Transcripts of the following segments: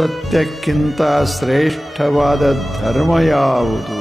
ಸತ್ಯಕ್ಕಿಂತ ಶ್ರೇಷ್ಠವಾದ ಧರ್ಮ ಯಾವುದು?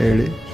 ಹೇಳಿ.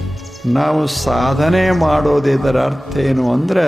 ನಾವು ಸಾಧನೆ ಮಾಡೋದಿದರ ಅರ್ಥ ಏನು ಅಂದರೆ,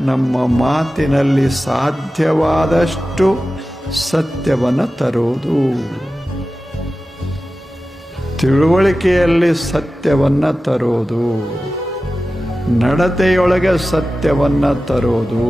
ನಮ್ಮ ಮಾತಿನಲ್ಲಿ ಸಾಧ್ಯವಾದಷ್ಟು ಸತ್ಯವನ್ನು ತರುವುದು. ತಿಳುವಳಿಕೆಯಲ್ಲಿ ಸತ್ಯವನ್ನು ತರೋದು ನಡತೆಯೊಳಗೆ ಸತ್ಯವನ್ನು ತರೋದು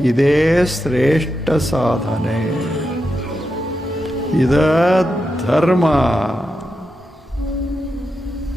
ಇದೇ ಶ್ರೇಷ್ಠ ಸಾಧನೆ. ಇದ ಧರ್ಮ.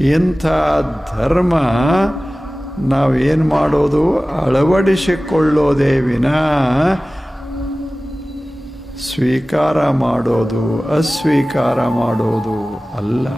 ಇಂಥ ಧರ್ಮ ನಾವೇನು ಮಾಡೋದು? ಅಳವಡಿಸಿಕೊಳ್ಳೋದೇ ವಿನ ಸ್ವೀಕಾರ ಮಾಡೋದು, ಅಸ್ವೀಕಾರ ಮಾಡೋದು ಅಲ್ಲ.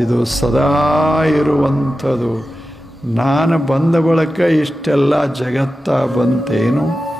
ಇದು ಸದಾ ಇರುವಂಥದ್ದು. ನಾನು ಬಂದ ಬಳಿಕ ಇಷ್ಟೆಲ್ಲ ಜಗತ್ತ ಬಂತೇನು?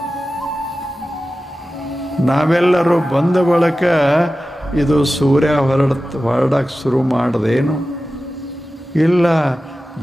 ನಾವೆಲ್ಲರೂ ಬಂದ ಬಳಿಕ ಇದು ಸೂರ್ಯ ಹೊರಡ ಹೊರಡಕ್ಕೆ ಶುರು ಮಾಡ್ದೇನು? ಇಲ್ಲ,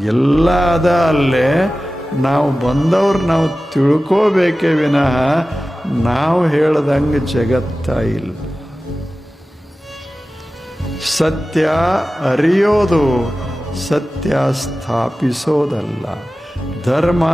ಎಲ್ಲ ಅದ ಅಲ್ಲೇ ನಾವು ಬಂದವ್ರು ನಾವು ತಿಳ್ಕೋಬೇಕೇ ವಿನಃ ನಾವು ಹೇಳ್ದಂಗೆ ಜಗತ್ತ ಇಲ್ಲ. ಸತ್ಯ ಅರಿಯೋದು ಸತ್ಯ ಸ್ಥಾಪಿಸೋದಲ್ಲ. ಧರ್ಮ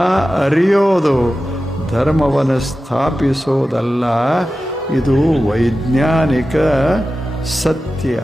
ಅರಿಯೋದು ಧರ್ಮವನ್ನು ಸ್ಥಾಪಿಸೋದಲ್ಲ. ಇದು ವೈಜ್ಞಾನಿಕ ಸತ್ಯ.